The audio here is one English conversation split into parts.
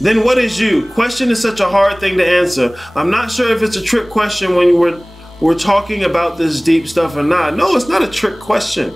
Then what is you? Question is such a hard thing to answer. I'm not sure if it's a trick question when we're we're talking about this deep stuff or not. No, it's not a trick question.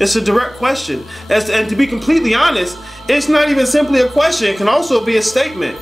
It's a direct question. As, and to be completely honest, it's not even simply a question. It can also be a statement.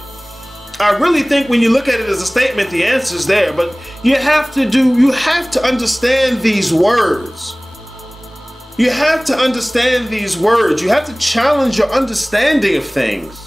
I really think when you look at it as a statement, the answer's there. But you have to do, you have to understand these words. You have to understand these words. You have to challenge your understanding of things.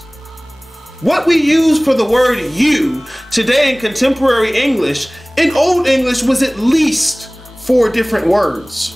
What we use for the word you today in contemporary English, in Old English was at least four different words.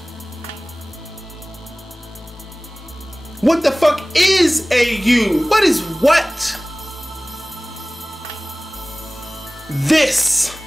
What the fuck is a you? What is what? This.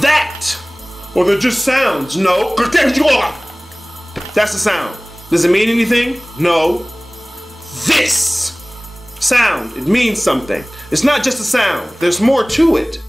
That. Or they're just sounds. No. That's the sound. Does it mean anything? No. This sound, it means something. It's not just a sound, there's more to it.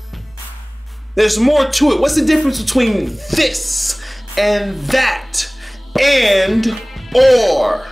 There's more to it. What's the difference between this and that and or?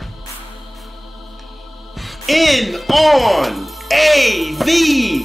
In, on, a, the.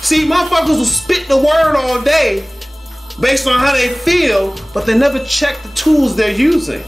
See, motherfuckers will spit the word all day based on how they feel, but they never check the tools they're using.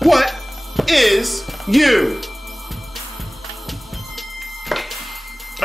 What is you?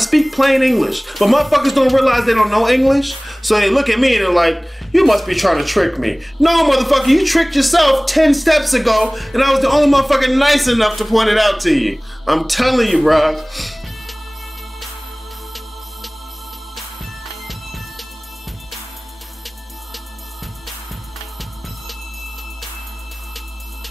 Speak plain English, but motherfuckers don't realize they don't know English. So they look at me and they're like, you must be trying to trick me. No, motherfucker, you tricked yourself 10 steps ago, and I was the only motherfucker nice enough to point it out to you. I'm telling you, bruh.